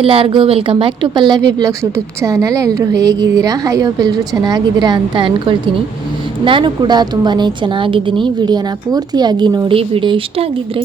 ಎಲ್ಲರಿಗೂ welcome back to Pallavi blogs YouTube channel. ಎಲ್ಲರೂ ಹೇಗಿದ್ದೀರಾ? ಹೋಪ್ ಎಲ್ಲರೂ ಚೆನ್ನಾಗಿದ್ದೀರಾ ಅಂತ ಅಂದ್ಕೊಳ್ತೀನಿ ನಾನು ಕೂಡ ತುಂಬಾ ಚೆನ್ನಾಗಿದ್ದೀನಿ. ವಿಡಿಯೋನ ಪೂರ್ತಿಯಾಗಿ ನೋಡಿ, ವಿಡಿಯೋ ಇಷ್ಟ ಆಗಿದ್ದರೆ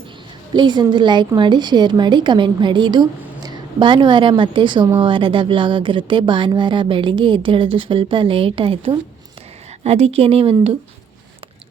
ಪ್ಲೀಸ್ ಒಂದು ಲೈಕ್ ಮಾಡಿ ಶೇರ್ ಮಾಡಿ ಕಮೆಂಟ್ ಮಾಡಿ. ಇದು ಭಾನುವಾರ ಮತ್ತು ಸೋಮವಾರದ ವ್ಲಾಗ್ ಆಗಿರುತ್ತೆ. ಭಾನುವಾರ ಬೆಳಿಗ್ಗೆ ಎದ್ದೇಳೋದು ಸ್ವಲ್ಪ ಲೇಟ್ ಆಯಿತು. ಅದಕ್ಕೇ ಒಂದು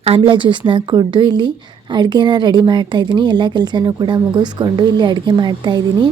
ಆಮ್ಲ ಜ್ಯೂಸ್ನ ಕುಡಿದು ಇಲ್ಲಿ ಅಡುಗೆನ ರೆಡಿ ಮಾಡ್ತಾಯಿದ್ದೀನಿ ಎಲ್ಲ ಕೆಲಸನೂ ಕೂಡ ಮುಗಿಸ್ಕೊಂಡು ಇಲ್ಲಿ ಅಡುಗೆ ಮಾಡ್ತಾಯಿದ್ದೀನಿ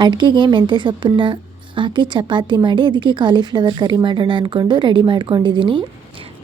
ಅಡುಗೆಗೆ ಮೆಂತ್ಯ ಸೊಪ್ಪನ್ನು ಹಾಕಿ ಚಪಾತಿ ಮಾಡಿ ಅದಕ್ಕೆ ಕಾಲಿಫ್ಲವರ್ ಕರಿ ಮಾಡೋಣ ಅಂದ್ಕೊಂಡು ರೆಡಿ ಮಾಡ್ಕೊಂಡಿದ್ದೀನಿ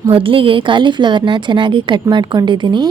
ಮೊದಲಿಗೆ ಕಾಲಿಫ್ಲವರ್ನ ಚೆನ್ನಾಗಿ ಕಟ್ ಮಾಡ್ಕೊಂಡಿದ್ದೀನಿ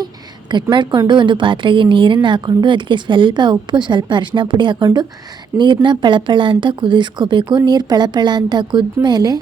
ಕಟ್ ಮಾಡಿಕೊಂಡು ಒಂದು ಪಾತ್ರೆಗೆ ನೀರನ್ನು ಹಾಕ್ಕೊಂಡು ಅದಕ್ಕೆ ಸ್ವಲ್ಪ ಉಪ್ಪು, ಸ್ವಲ್ಪ ಅರಿಶಿನ ಪುಡಿ ಹಾಕ್ಕೊಂಡು ನೀರನ್ನ ಪಳಪಳ ಅಂತ ಕುದಿಸ್ಕೋಬೇಕು. ನೀರು ಪಳಪಳ ಅಂತ ಕುದ್ಮೇಲೆ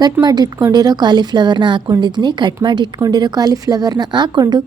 ಕಟ್ ಮಾಡಿ ಇಟ್ಕೊಂಡಿರೋ ಕಾಲಿಫ್ಲವರ್ನ ಹಾಕ್ಕೊಂಡಿದ್ದೀನಿ ಕಟ್ ಮಾಡಿ ಇಟ್ಕೊಂಡಿರೋ ಕಾಲಿಫ್ಲವರ್ನ ಹಾಕ್ಕೊಂಡು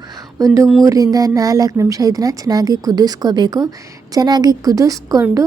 ಒಂದು ಮೂರರಿಂದ ನಾಲ್ಕು ನಿಮಿಷ ಇದನ್ನು ಚೆನ್ನಾಗಿ ಕುದಿಸ್ಕೋಬೇಕು. ಚೆನ್ನಾಗಿ ಕುದಿಸ್ಕೊಂಡು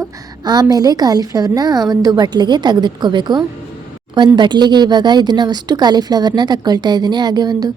ಆಮೇಲೆ ಕಾಲಿಫ್ಲವರ್ನ ಒಂದು ಬಟ್ಲಿಗೆ ತೆಗೆದಿಟ್ಕೋಬೇಕು. ಒಂದು ಬಟ್ಲಿಗೆ ಇವಾಗ ಇದನ್ನು ಅಷ್ಟು ಕಾಲಿಫ್ಲವರ್ನ ತಗೊಳ್ತಾ ಇದ್ದೀನಿ. ಹಾಗೆ ಒಂದು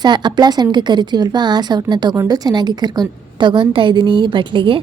ಸ ಹಪ್ಳ ಸಣ್ಣಗೆ ಕರಿತೀವಲ್ವ, ಆ ಸೌಟನ್ನ ತೊಗೊಂಡು ಚೆನ್ನಾಗಿ ಕರ್ಕೊಂಡು ತೊಗೊತಾ ಇದ್ದೀನಿ ಈ ಬಟ್ಲಿಗೆ.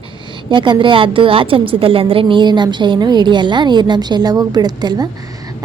ಯಾಕಂದರೆ ಅದು ಆ ಚಮಚದಲ್ಲಿ ಅಂದರೆ ನೀರಿನ ಅಂಶ ಏನು ಹಿಡಿಯಲ್ಲ, ನೀರಿನ ಅಂಶ ಎಲ್ಲ ಹೋಗಿಬಿಡುತ್ತೆ ಅಲ್ವಾ?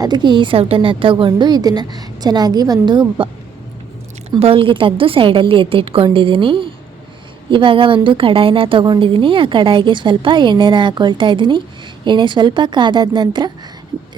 ಅದಕ್ಕೆ ಈ ಸೌಟನ್ನು ತಗೊಂಡು ಇದನ್ನು ಚೆನ್ನಾಗಿ ಒಂದು ಬೌಲ್ಗೆ ತೆಗೆದು ಸೈಡಲ್ಲಿ ಎತ್ತಿಟ್ಕೊಂಡಿದ್ದೀನಿ ಇವಾಗ ಒಂದು ಕಡಾಯಿನ ತೊಗೊಂಡಿದ್ದೀನಿ ಆ ಕಡಾಯಿಗೆ ಸ್ವಲ್ಪ ಎಣ್ಣೆನ ಹಾಕ್ಕೊಳ್ತಾ ಇದ್ದೀನಿ ಎಣ್ಣೆ ಸ್ವಲ್ಪ ಕಾದಾದ ನಂತರ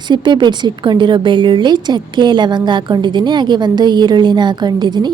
ಸಿಪ್ಪೆ ಬಿಡಿಸಿಟ್ಕೊಂಡಿರೋ ಬೆಳ್ಳುಳ್ಳಿ, ಚಕ್ಕೆ, ಲವಂಗ ಹಾಕ್ಕೊಂಡಿದ್ದೀನಿ ಹಾಗೆ ಒಂದು ಈರುಳ್ಳಿನ ಹಾಕ್ಕೊಂಡಿದ್ದೀನಿ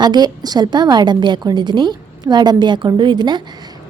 ಹಾಗೆ ಸ್ವಲ್ಪ ವಾಡಂಬಿ ಹಾಕ್ಕೊಂಡಿದ್ದೀನಿ ವಾಡಂಬಿ ಹಾಕ್ಕೊಂಡು ಇದನ್ನು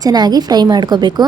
ಚೆನ್ನಾಗಿ ಫ್ರೈ ಮಾಡ್ಕೋಬೇಕು.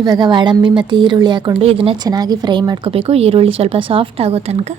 ಇವಾಗ ವಾಡಂಬಿ ಮತ್ತು ಈರುಳ್ಳಿ ಹಾಕ್ಕೊಂಡು ಇದನ್ನು ಚೆನ್ನಾಗಿ ಫ್ರೈ ಮಾಡ್ಕೋಬೇಕು. ಈರುಳ್ಳಿ ಸ್ವಲ್ಪ ಸಾಫ್ಟ್ ಆಗೋ ತನಕ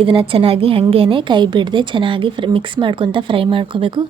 ಇದನ್ನು ಚೆನ್ನಾಗಿ ಹಾಗೇ ಕೈ ಬಿಡದೆ ಚೆನ್ನಾಗಿ ಫ್ರೈ ಮಿಕ್ಸ್ ಮಾಡ್ಕೊತ ಫ್ರೈ ಮಾಡ್ಕೋಬೇಕು.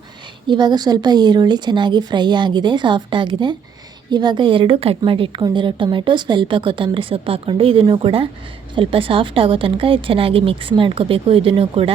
ಇವಾಗ ಸ್ವಲ್ಪ ಈರುಳ್ಳಿ ಚೆನ್ನಾಗಿ ಫ್ರೈ ಆಗಿದೆ ಸಾಫ್ಟ್ ಆಗಿದೆ. ಇವಾಗ ಎರಡು ಕಟ್ ಮಾಡಿ ಇಟ್ಕೊಂಡಿರೋ ಟೊಮೆಟೊ, ಸ್ವಲ್ಪ ಕೊತ್ತಂಬರಿ ಸೊಪ್ಪು ಹಾಕ್ಕೊಂಡು ಇದನ್ನು ಕೂಡ ಸ್ವಲ್ಪ ಸಾಫ್ಟ್ ಆಗೋ ತನಕ ಚೆನ್ನಾಗಿ ಮಿಕ್ಸ್ ಮಾಡ್ಕೋಬೇಕು. ಇದನ್ನು ಕೂಡ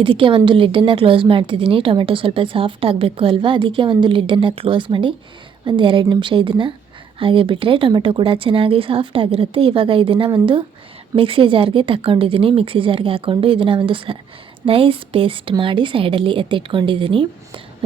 ಇದಕ್ಕೆ ಒಂದು ಲಿಡ್ಡನ್ನು ಕ್ಲೋಸ್ ಮಾಡ್ತಿದ್ದೀನಿ. ಟೊಮೆಟೊ ಸ್ವಲ್ಪ ಸಾಫ್ಟ್ ಆಗಬೇಕು ಅಲ್ವಾ? ಅದಕ್ಕೆ ಒಂದು ಲಿಡ್ಡನ್ನು ಕ್ಲೋಸ್ ಮಾಡಿ ಒಂದು ಎರಡು ನಿಮಿಷ ಇದನ್ನು ಹಾಗೆ ಬಿಟ್ಟರೆ ಟೊಮೆಟೊ ಕೂಡ ಚೆನ್ನಾಗಿ ಸಾಫ್ಟ್ ಆಗಿರುತ್ತೆ. ಇವಾಗ ಇದನ್ನು ಒಂದು ಮಿಕ್ಸಿ ಜಾರ್ಗೆ ತಕ್ಕೊಂಡಿದ್ದೀನಿ. ಮಿಕ್ಸಿ ಜಾರ್ಗೆ ಹಾಕ್ಕೊಂಡು ಇದನ್ನು ಒಂದು ಸ, ನೈಸ್ ಪೇಸ್ಟ್ ಮಾಡಿ ಸೈಡಲ್ಲಿ ಎತ್ತಿಟ್ಕೊಂಡಿದ್ದೀನಿ.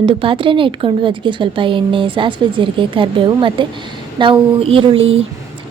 ಒಂದು ಪಾತ್ರೆನ ಇಟ್ಕೊಂಡು ಅದಕ್ಕೆ ಸ್ವಲ್ಪ ಎಣ್ಣೆ, ಸಾಸಿವೆ ಜೀರಿಗೆ, ಕರಿಬೇವು ಮತ್ತು ನಾವು ಈರುಳ್ಳಿ,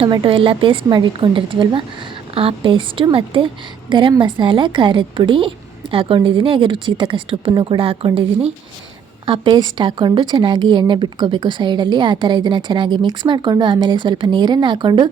ಟೊಮೆಟೊ ಎಲ್ಲ ಪೇಸ್ಟ್ ಮಾಡಿ ಇಟ್ಕೊಂಡಿರ್ತೀವಲ್ವ? ಆ ಪೇಸ್ಟು ಮತ್ತು ಗರಂ ಮಸಾಲ, ಖಾರದ ಪುಡಿ ಹಾಕ್ಕೊಂಡಿದ್ದೀನಿ ಹಾಗೆ ರುಚಿಗೆ ತಕ್ಕಷ್ಟು ಉಪ್ಪನ್ನು ಕೂಡ ಹಾಕ್ಕೊಂಡಿದ್ದೀನಿ ಆ ಪೇಸ್ಟ್ ಹಾಕ್ಕೊಂಡು ಚೆನ್ನಾಗಿ ಎಣ್ಣೆ ಬಿಟ್ಕೋಬೇಕು ಸೈಡಲ್ಲಿ ಆ ಥರ ಇದನ್ನು ಚೆನ್ನಾಗಿ ಮಿಕ್ಸ್ ಮಾಡಿಕೊಂಡು ಆಮೇಲೆ ಸ್ವಲ್ಪ ನೀರನ್ನು ಹಾಕ್ಕೊಂಡು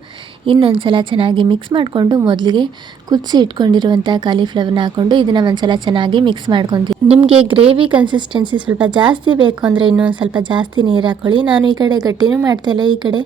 ಇನ್ನೊಂದು ಸಲ ಚೆನ್ನಾಗಿ ಮಿಕ್ಸ್ ಮಾಡಿಕೊಂಡು ಮೊದಲಿಗೆ ಕುದಿಸಿ ಇಟ್ಕೊಂಡಿರುವಂಥ ಕಾಲಿಫ್ಲವರ್ನ ಹಾಕ್ಕೊಂಡು ಇದನ್ನು ಒಂದು ಸಲ ಚೆನ್ನಾಗಿ ಮಿಕ್ಸ್ ಮಾಡ್ಕೊತೀನಿ ನಿಮಗೆ ಗ್ರೇವಿ ಕನ್ಸಿಸ್ಟೆನ್ಸಿ ಸ್ವಲ್ಪ ಜಾಸ್ತಿ ಬೇಕು ಅಂದರೆ ಇನ್ನೊಂದು ಸ್ವಲ್ಪ ಜಾಸ್ತಿ ನೀರು ಹಾಕ್ಕೊಳ್ಳಿ ನಾನು ಈ ಕಡೆ ಗಟ್ಟಿನೂ ಮಾಡ್ತಾಯಿಲ್ಲ ಈ ಕಡೆ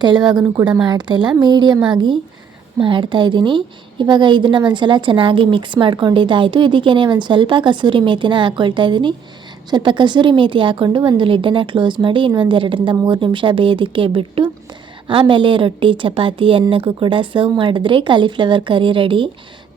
ತೆಳುವಾಗೂ ಕೂಡ ಮಾಡ್ತಾಯಿಲ್ಲ ಮೀಡಿಯಮ್ ಆಗಿ ಮಾಡ್ತಾಯಿದ್ದೀನಿ ಇವಾಗ ಇದನ್ನು ಒಂದು ಸಲ ಚೆನ್ನಾಗಿ ಮಿಕ್ಸ್ ಮಾಡ್ಕೊಂಡಿದ್ದಾಯಿತು. ಇದಕ್ಕೇ ಒಂದು ಸ್ವಲ್ಪ ಕಸೂರಿ ಮೇಥಿನ ಹಾಕ್ಕೊಳ್ತಾ ಇದ್ದೀನಿ. ಸ್ವಲ್ಪ ಕಸೂರಿ ಮೇತಿ ಹಾಕ್ಕೊಂಡು ಒಂದು ಲಿಡ್ಡನ್ನು ಕ್ಲೋಸ್ ಮಾಡಿ ಇನ್ನೊಂದು ಎರಡರಿಂದ ಮೂರು ನಿಮಿಷ ಬೇಯೋದಕ್ಕೆ ಬಿಟ್ಟು, ಆಮೇಲೆ ರೊಟ್ಟಿ, ಚಪಾತಿ, ಅನ್ನಕ್ಕೂ ಕೂಡ ಸರ್ವ್ ಮಾಡಿದ್ರೆ ಕಾಲಿಫ್ಲವರ್ ಕರಿ ರೆಡಿ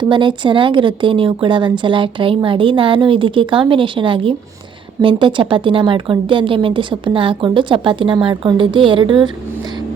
ತುಂಬಾ ಚೆನ್ನಾಗಿರುತ್ತೆ. ನೀವು ಕೂಡ ಒಂದು ಸಲ ಟ್ರೈ ಮಾಡಿ. ನಾನು ಇದಕ್ಕೆ ಕಾಂಬಿನೇಷನ್ ಆಗಿ ಮೆಂತ್ಯ ಚಪಾತಿನ ಮಾಡ್ಕೊಂಡಿದ್ದೆ. ಅಂದರೆ ಮೆಂತ್ಯ ಸೊಪ್ಪನ್ನ ಹಾಕ್ಕೊಂಡು ಚಪಾತಿನ ಮಾಡ್ಕೊಂಡಿದ್ದು. ಎರಡು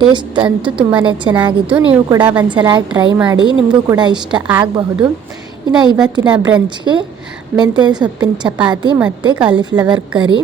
ಟೇಸ್ಟ್ ಅಂತೂ ತುಂಬಾ ಚೆನ್ನಾಗಿತ್ತು. ನೀವು ಕೂಡ ಒಂದ್ಸಲ ಟ್ರೈ ಮಾಡಿ, ನಿಮಗೂ ಕೂಡ ಇಷ್ಟ ಆಗಬಹುದು. ಇನ್ನು ಇವತ್ತಿನ ಬ್ರಂಚ್ಗೆ ಮೆಂತ್ಯ ಸೊಪ್ಪಿನ ಚಪಾತಿ ಮತ್ತು ಕಾಲಿಫ್ಲವರ್ ಕರಿ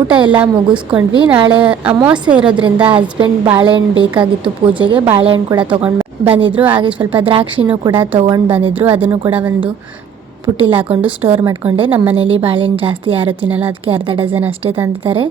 ಊಟ ಎಲ್ಲ ಮುಗಿಸ್ಕೊಂಡ್ವಿ. ನಾಳೆ ಅಮಾವಾಸ್ಯೆ ಇರೋದ್ರಿಂದ ಹಸ್ಬೆಂಡ್ ಬಾಳೆಹಣ್ಣು ಬೇಕಾಗಿತ್ತು ಪೂಜೆಗೆ. ಬಾಳೆಹಣ್ಣು ಕೂಡ ತೊಗೊಂಡು ಬಂದಿದ್ದರು ಹಾಗೆ ಸ್ವಲ್ಪ ದ್ರಾಕ್ಷಿನೂ ಕೂಡ ತೊಗೊಂಡು ಬಂದಿದ್ದರು ಅದನ್ನು ಕೂಡ ಒಂದು ಪುಟ್ಟಿಲಿ ಹಾಕೊಂಡು ಸ್ಟೋರ್ ಮಾಡಿಕೊಂಡೆ. ನಮ್ಮ ಮನೇಲಿ ಬಾಳೆಹಣ್ಣು ಜಾಸ್ತಿ ಯಾರು ತಿನ್ನಲ್ಲ ಅದಕ್ಕೆ ಅರ್ಧ ಡಜನ್ ಅಷ್ಟೇ ತಂದಿದ್ದಾರೆ.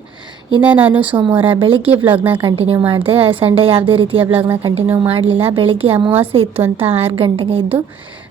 ಇನ್ನು ನಾನು ಸೋಮವಾರ ಬೆಳಿಗ್ಗೆ ವ್ಲಾಗ್ನ ಕಂಟಿನ್ಯೂ ಮಾಡಿದೆ. ಸಂಡೇ ಯಾವುದೇ ರೀತಿಯ ವ್ಲಾಗ್ನ ಕಂಟಿನ್ಯೂ ಮಾಡಲಿಲ್ಲ. ಬೆಳಗ್ಗೆ ಅಮಾವಾಸ್ಯೆ ಇತ್ತು ಅಂತ ಆರು ಗಂಟೆಗೆ ಇದ್ದು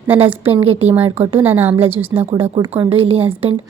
ನನ್ನ ಹಸ್ಬೆಂಡ್ಗೆ ಟೀ ಮಾಡಿಕೊಟ್ಟು ನಾನು ಆಮ್ಲ ಜ್ಯೂಸನ್ನ ಕೂಡ ಕುಡ್ಕೊಂಡು ಇಲ್ಲಿ ಹಸ್ಬೆಂಡ್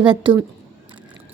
ಇವತ್ತು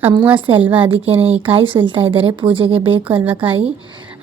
ಅಮಾವಾಸ್ಯೆ ಅಲ್ವಾ, ಅದಕ್ಕೇ ಈ ಕಾಯಿ ಸುಲ್ತಾ ಇದ್ದಾರೆ. ಪೂಜೆಗೆ ಬೇಕು ಅಲ್ವಾ ಕಾಯಿ?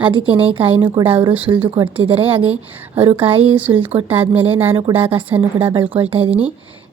ಅದಕ್ಕೇ ಕಾಯಿನೂ ಕೂಡ ಅವರು ಸುಲಿದು ಕೊಡ್ತಿದ್ದಾರೆ. ಹಾಗೆ ಅವರು ಕಾಯಿ ಸುಲಿದು ಕೊಟ್ಟಾದಮೇಲೆ ನಾನು ಕೂಡ ಕಸನ್ನು ಕೂಡ ಬಳ್ಕೊಳ್ತಾ ಇದ್ದೀನಿ.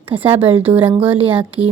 ಕಸ ಬೆಳೆದು ರಂಗೋಲಿ ಹಾಕಿ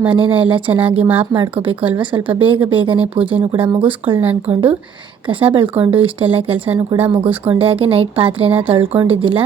ಮನೇನ ಎಲ್ಲ ಚೆನ್ನಾಗಿ ಮಾಪ್ ಮಾಡ್ಕೋಬೇಕು ಅಲ್ವಾ? ಸ್ವಲ್ಪ ಬೇಗ ಬೇಗನೆ ಪೂಜೆನೂ ಕೂಡ ಮುಗಿಸ್ಕೊಳ್ಳೋಣ ಅಂದ್ಕೊಂಡು ಕಸ ಬೆಳ್ಕೊಂಡು ಇಷ್ಟೆಲ್ಲ ಕೆಲಸನೂ ಕೂಡ ಮುಗಿಸ್ಕೊಂಡೆ. ಹಾಗೆ ನೈಟ್ ಪಾತ್ರೆನ ತೊಳ್ಕೊಂಡಿದ್ದಿಲ್ಲ.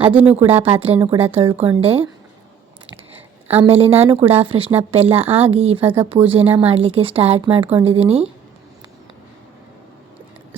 ಅದನ್ನು ಕೂಡ ಪಾತ್ರೆನೂ ಕೂಡ ತೊಳ್ಕೊಂಡೆ. ಆಮೇಲೆ ನಾನು ಕೂಡ ಫ್ರೆಶ್ನಪ್ ಎಲ್ಲ ಆಗಿ ಇವಾಗ ಪೂಜೆನ ಮಾಡಲಿಕ್ಕೆ ಸ್ಟಾರ್ಟ್ ಮಾಡ್ಕೊಂಡಿದ್ದೀನಿ.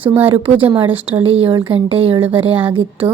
ಸುಮಾರು ಪೂಜೆ ಮಾಡೋಷ್ಟರಲ್ಲಿ ಏಳು ಗಂಟೆ ಏಳುವರೆ ಆಗಿತ್ತು.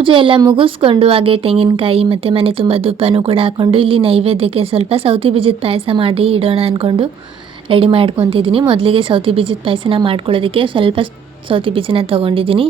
ಪೂಜೆ ಎಲ್ಲ ಮುಗಿಸ್ಕೊಂಡು ಹಾಗೆ ತೆಂಗಿನಕಾಯಿ ಮತ್ತು ಮನೆ ತುಂಬ ಧೂಪನೂ ಕೂಡ ಹಾಕ್ಕೊಂಡು ಇಲ್ಲಿ ನೈವೇದ್ಯಕ್ಕೆ ಸ್ವಲ್ಪ ಸೌತಿ ಬೀಜದ ಪಾಯಸ ಮಾಡಿ ಇಡೋಣ ಅಂದ್ಕೊಂಡು ರೆಡಿ ಮಾಡ್ಕೊತಿದ್ದೀನಿ. ಮೊದಲಿಗೆ ಸೌತಿ ಬೀಜದ ಪಾಯಸನ ಮಾಡ್ಕೊಳ್ಳೋದಕ್ಕೆ ಸ್ವಲ್ಪ ಸೌತಿ ಬೀಜನ ತೊಗೊಂಡಿದ್ದೀನಿ.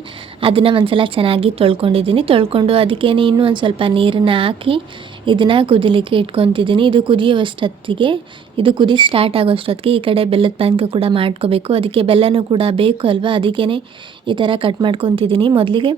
ಅದನ್ನು ಒಂದ್ಸಲ ಚೆನ್ನಾಗಿ ತೊಳ್ಕೊಂಡಿದ್ದೀನಿ. ತೊಳ್ಕೊಂಡು ಅದಕ್ಕೇನೆ ಇನ್ನೂ ಒಂದು ಸ್ವಲ್ಪ ನೀರನ್ನು ಹಾಕಿ ಇದನ್ನು ಕುದಿಲಿಕ್ಕೆ ಇಟ್ಕೊತಿದ್ದೀನಿ. ಇದು ಕುದಿಯುವಷ್ಟೊತ್ತಿಗೆ, ಇದು ಕುದಿ ಸ್ಟಾರ್ಟ್ ಆಗೋಷ್ಟೊತ್ತಿಗೆ ಈ ಕಡೆ ಬೆಲ್ಲದ ಪಾನಕ ಕೂಡ ಮಾಡ್ಕೋಬೇಕು. ಅದಕ್ಕೆ ಬೆಲ್ಲನೂ ಕೂಡ ಬೇಕು ಅಲ್ವಾ? ಅದಕ್ಕೇ ಈ ಥರ ಕಟ್ ಮಾಡ್ಕೊತಿದ್ದೀನಿ. ಮೊದಲಿಗೆ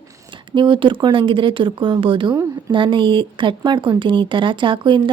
ನೀವು ತುರ್ಕೊಂಡಂಗಿದ್ರೆ ತುರ್ಕೊಬೋದು. ನಾನು ಈ ಕಟ್ ಮಾಡ್ಕೊತೀನಿ ಈ ಥರ ಚಾಕುಯಿಂದ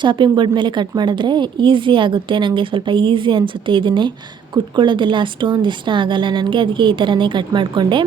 ಚಾಪಿಂಗ್ ಬೋರ್ಡ್ ಮೇಲೆ ಕಟ್ ಮಾಡಿದ್ರೆ ಈಸಿ ಆಗುತ್ತೆ. ನನಗೆ ಸ್ವಲ್ಪ ಈಸಿ ಅನಿಸುತ್ತೆ ಇದನ್ನೇ. ಕುಟ್ಕೊಳ್ಳೋದೆಲ್ಲ ಅಷ್ಟೊಂದು ಇಷ್ಟ ಆಗಲ್ಲ ನನಗೆ. ಅದಕ್ಕೆ ಈ ಥರನೇ ಕಟ್ ಮಾಡಿಕೊಂಡೆ.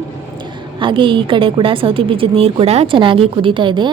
ಹಾಗೆ ಈ ಕಡೆ ಕೂಡ ಸೌತಿ ಬೀಜದ ನೀರು ಕೂಡ ಚೆನ್ನಾಗಿ ಕುದೀತಾ ಇದೆ.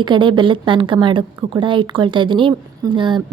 ಈ ಕಡೆ ಬೆಲ್ಲದ ಪಾನಕ ಮಾಡೋಕ್ಕೂ ಕೂಡ ಇಟ್ಕೊಳ್ತಾ ಇದ್ದೀನಿ.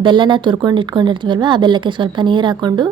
ಬೆಲ್ಲನ ತುರ್ಕೊಂಡು ಇಟ್ಕೊಂಡಿರ್ತೀವಲ್ವ, ಆ ಬೆಲ್ಲಕ್ಕೆ ಸ್ವಲ್ಪ ನೀರು ಹಾಕ್ಕೊಂಡು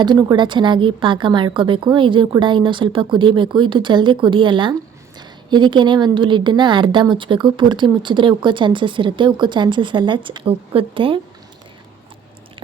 ಅದನ್ನು ಕೂಡ ಚೆನ್ನಾಗಿ ಪಾಕ ಮಾಡ್ಕೋಬೇಕು. ಇದು ಕೂಡ ಇನ್ನೂ ಸ್ವಲ್ಪ ಕುದಿಬೇಕು. ಇದು ಜಲ್ದಿ ಕುದಿಯಲ್ಲ. ಇದಕ್ಕೇನೆ ಒಂದು ಲಿಡ್ಡನ್ನ ಅರ್ಧ ಮುಚ್ಚಬೇಕು. ಪೂರ್ತಿ ಮುಚ್ಚಿದ್ರೆ ಉಕ್ಕೋ ಚಾನ್ಸಸ್ ಇರುತ್ತೆ. ಉಕ್ಕೋ ಚಾನ್ಸಸ್ ಎಲ್ಲ ಉಕ್ಕುತ್ತೆ.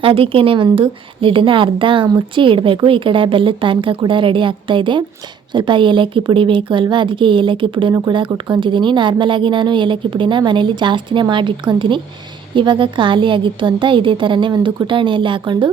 ಅದಕ್ಕೇನೆ ಒಂದು ಲಿಡ್ಡನ್ನ ಅರ್ಧ ಮುಚ್ಚಿ ಇಡಬೇಕು. ಈ ಕಡೆ ಬೆಲ್ಲದ ಪ್ಯಾನ್ಕ ಕೂಡ ರೆಡಿ ಆಗ್ತಾ ಇದೆ. ಸ್ವಲ್ಪ ಏಲಕ್ಕಿ ಪುಡಿ ಬೇಕು ಅಲ್ವಾ? ಅದಕ್ಕೆ ಏಲಕ್ಕಿ ಪುಡಿನೂ ಕೂಡ ಕುಟ್ಕೊತಿದ್ದೀನಿ. ನಾರ್ಮಲಾಗಿ ನಾನು ಏಲಕ್ಕಿ ಪುಡಿನ ಮನೇಲಿ ಜಾಸ್ತಿನೇ ಮಾಡಿ ಇಟ್ಕೊತೀನಿ ಇವಾಗ ಖಾಲಿ ಆಗಿತ್ತು ಅಂತ ಇದೇ ಥರನೇ ಒಂದು ಕುಟಾಣಿಯಲ್ಲಿ ಹಾಕ್ಕೊಂಡು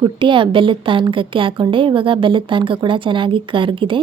ಕುಟ್ಟಿ ಆ ಬೆಲ್ಲದ ಪಾನಕಕ್ಕೆ ಹಾಕ್ಕೊಂಡೆ ಇವಾಗ ಬೆಲ್ಲದ ಪಾನಕ ಕೂಡ ಚೆನ್ನಾಗಿ ಕರಗಿದೆ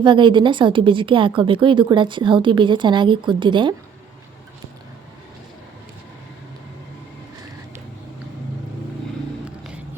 ಇವಾಗ ಇದನ್ನು ಸೌತಿ ಬೀಜಕ್ಕೆ ಹಾಕೋಬೇಕು. ಇದು ಕೂಡ ಸೌತಿ ಬೀಜ ಚೆನ್ನಾಗಿ ಕುದ್ದಿದೆ.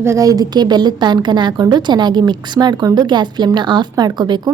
ಇವಾಗ ಇದಕ್ಕೆ ಬೆಲ್ಲದ ಪಾನಕನ ಹಾಕ್ಕೊಂಡು ಚೆನ್ನಾಗಿ ಮಿಕ್ಸ್ ಮಾಡಿಕೊಂಡು ಗ್ಯಾಸ್ ಫ್ಲೇಮ್ನ ಆಫ್ ಮಾಡ್ಕೋಬೇಕು.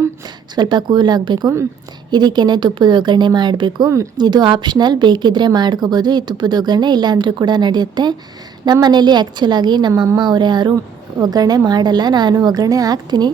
ಸ್ವಲ್ಪ ಕೂಲ್ ಆಗಬೇಕು. ಇದಕ್ಕೇನೆ ತುಪ್ಪದ ಒಗ್ಗರಣೆ ಮಾಡಬೇಕು. ಇದು ಆಪ್ಷನಲ್. ಬೇಕಿದ್ದರೆ ಮಾಡ್ಕೋಬೋದು. ಈ ತುಪ್ಪದ ಒಗ್ಗರಣೆ ಇಲ್ಲಾಂದರೆ ಕೂಡ ನಡೆಯುತ್ತೆ. ನಮ್ಮ ಮನೇಲಿ ಆ್ಯಕ್ಚುಲಾಗಿ ನಮ್ಮಮ್ಮ ಅವರು ಯಾರು ಒಗ್ಗರಣೆ ಮಾಡಲ್ಲ. ನಾನು ಒಗ್ಗರಣೆ ಹಾಕ್ತೀನಿ.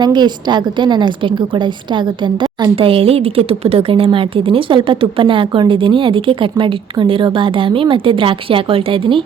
ನನಗೆ ಇಷ್ಟ ಆಗುತ್ತೆ, ನನ್ನ ಹಸ್ಬೆಂಡ್ಗೂ ಕೂಡ ಇಷ್ಟ ಆಗುತ್ತೆ ಅಂತ ಅಂತ ಹೇಳಿ ಇದಕ್ಕೆ ತುಪ್ಪದ ಒಗ್ಗರಣೆ ಮಾಡ್ತಿದ್ದೀನಿ. ಸ್ವಲ್ಪ ತುಪ್ಪನ ಹಾಕ್ಕೊಂಡಿದ್ದೀನಿ ಅದಕ್ಕೆ ಕಟ್ ಮಾಡಿ ಇಟ್ಕೊಂಡಿರೋ ಬಾದಾಮಿ ಮತ್ತು ದ್ರಾಕ್ಷಿ ಹಾಕ್ಕೊಳ್ತಾ ಇದ್ದೀನಿ.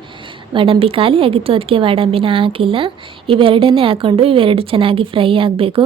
ವಾಡಂಬಿ ಖಾಲಿ ಆಗಿತ್ತು ಅದಕ್ಕೆ ವಾಡಂಬಿನ ಹಾಕಿಲ್ಲ. ಇವೆರಡನ್ನೇ ಹಾಕ್ಕೊಂಡು ಇವೆರಡು ಚೆನ್ನಾಗಿ ಫ್ರೈ ಆಗಬೇಕು.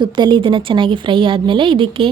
ತುಪ್ಪದಲ್ಲಿ ಇದನ್ನು ಚೆನ್ನಾಗಿ ಫ್ರೈ ಆದಮೇಲೆ ಇದಕ್ಕೆ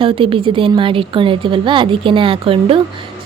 ಸೌತೆ ಬೀಜದ ಏನು ಮಾಡಿ ಇಟ್ಕೊಂಡಿರ್ತೀವಲ್ವ ಅದಕ್ಕೇ ಹಾಕ್ಕೊಂಡು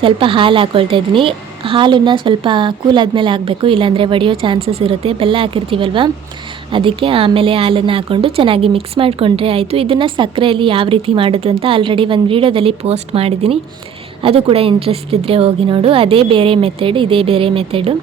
ಸ್ವಲ್ಪ ಹಾಲು ಹಾಕ್ಕೊಳ್ತಾ ಇದ್ದೀನಿ. ಹಾಲನ್ನು ಸ್ವಲ್ಪ ಕೂಲ್ ಆದಮೇಲೆ ಹಾಕಬೇಕು, ಇಲ್ಲಾಂದರೆ ಒಡೆಯೋ ಚಾನ್ಸಸ್ ಇರುತ್ತೆ. ಬೆಲ್ಲ ಹಾಕಿರ್ತೀವಲ್ವ? ಅದಕ್ಕೆ ಆಮೇಲೆ ಹಾಲನ್ನು ಹಾಕ್ಕೊಂಡು ಚೆನ್ನಾಗಿ ಮಿಕ್ಸ್ ಮಾಡಿಕೊಂಡ್ರೆ ಆಯಿತು. ಇದನ್ನು ಸಕ್ಕರೆಯಲ್ಲಿ ಯಾವ ರೀತಿ ಮಾಡೋದು ಅಂತ ಆಲ್ರೆಡಿ ಒಂದು ವೀಡಿಯೋದಲ್ಲಿ ಪೋಸ್ಟ್ ಮಾಡಿದ್ದೀನಿ. ಅದು ಕೂಡ ಇಂಟ್ರೆಸ್ಟ್ ಇದ್ದರೆ ಹೋಗಿ ನೋಡು. ಅದೇ ಬೇರೆ ಮೆಥಡ್ ಇದೇ ಬೇರೆ ಮೆಥಡು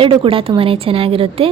ಎರಡು ಕೂಡ ತುಂಬಾ ಚೆನ್ನಾಗಿರುತ್ತೆ.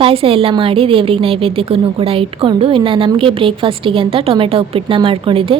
ಪಾಯಸ ಎಲ್ಲ ಮಾಡಿ ದೇವ್ರಿಗೆ ನೈವೇದ್ಯಕ್ಕೂ ಕೂಡ ಇಟ್ಕೊಂಡು ಇನ್ನು ನಮಗೆ ಬ್ರೇಕ್ಫಾಸ್ಟಿಗೆ ಅಂತ ಟೊಮೆಟೊ ಉಪ್ಪಿಟ್ಟನ್ನ ಮಾಡ್ಕೊಂಡಿದ್ದೆ.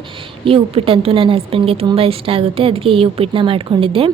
ಈ ಉಪ್ಪಿಟ್ಟಂತೂ ನನ್ನ ಹಸ್ಬೆಂಡ್ಗೆ ತುಂಬ ಇಷ್ಟ ಆಗುತ್ತೆ, ಅದಕ್ಕೆ ಈ ಉಪ್ಪಿಟ್ಟನ್ನ ಮಾಡ್ಕೊಂಡಿದ್ದೆ.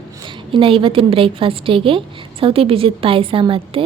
ಇನ್ನು ಇವತ್ತಿನ ಬ್ರೇಕ್ಫಾಸ್ಟಿಗೆ ಸೌತಿ ಬೀಜದ ಪಾಯಸ ಮತ್ತು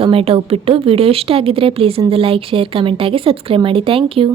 ಟೊಮೆಟೊ ಉಪ್ಪಿಟ್ಟು. ವಿಡಿಯೋ ಇಷ್ಟ ಆಗಿದ್ದರೆ ಪ್ಲೀಸ್ ಒಂದು ಲೈಕ್, ಶೇರ್ ಕಮೆಂಟಾಗಿ ಸಬ್ಸ್ಕ್ರೈಬ್ ಮಾಡಿ. Thank you.